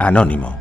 Anónimo.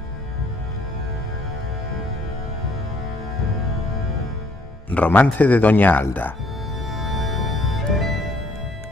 Romance de Doña Alda.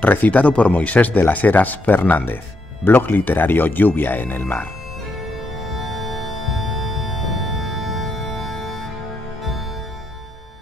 Recitado por Moisés de las Heras Fernández. Blog literario Lluvia en el Mar.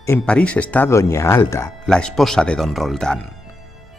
En París está Doña Alda, la esposa de don Roldán.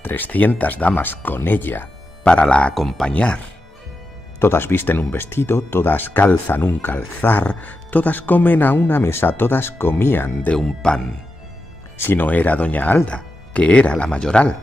Trescientas damas con ella para la acompañar Todas visten un vestido, todas calzan un calzar, todas comen a una mesa, todas comían de un pan. Si no era doña Alda, que era la mayoral.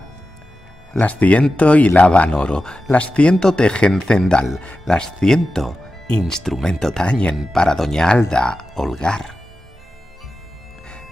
Las ciento hilaban oro, las ciento tejen cendal, las ciento instrumento tañen para doña Alda holgar.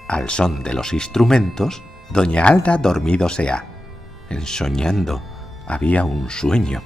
Al son de los instrumentos, doña Alda dormido sea. Ensoñando había un sueño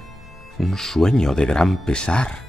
un sueño de gran pesar.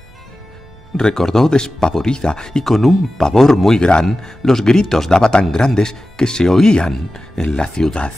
Recordó despavorida y con un pavor muy gran los gritos daba tan grandes que se oían en la ciudad.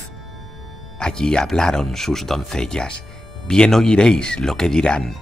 Allí hablaron sus doncellas. Bien oiréis lo que dirán.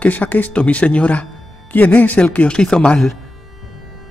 ¿Qué es esto, mi señora? ¿Quién es el que os hizo mal?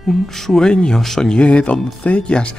Un sueño soñé, doncellas,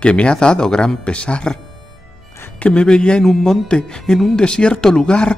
que me ha dado gran pesar, que me veía en un monte, en un desierto lugar,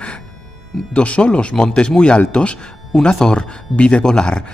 dos solos montes muy altos, un azor vi de volar.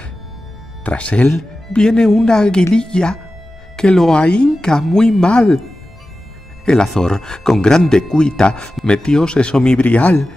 Tras él viene una aguililla que lo ahinca muy mal. El azor con grande cuita metióse somibrial.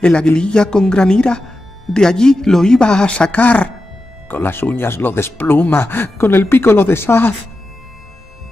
El aguililla con gran ira de allí lo iba a sacar. Con las uñas lo despluma, con el pico lo deshaz.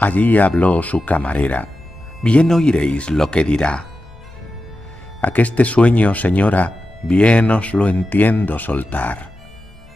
Allí habló su camarera. Bien oiréis lo que dirá. Aqueste sueño, señora, bien os lo entiendo soltar.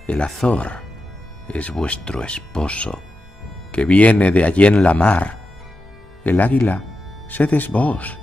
El azor es vuestro esposo, que viene de allí en la mar. El águila, sedes vos,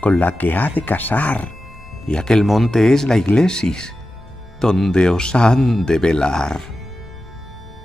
con la que ha de casar, y aquel monte es la iglesis, donde os han de velar.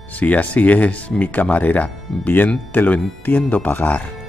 Si así es, mi camarera, bien te lo entiendo pagar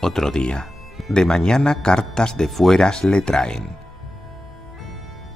Otro día, de mañana cartas de fueras le traen.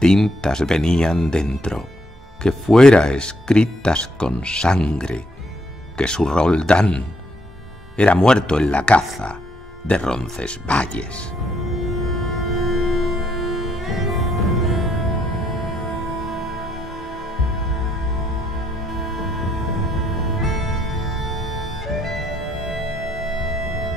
Tintas venían dentro, que fuera escritas con sangre, que su Roldán era muerto en la caza de Roncesvalles.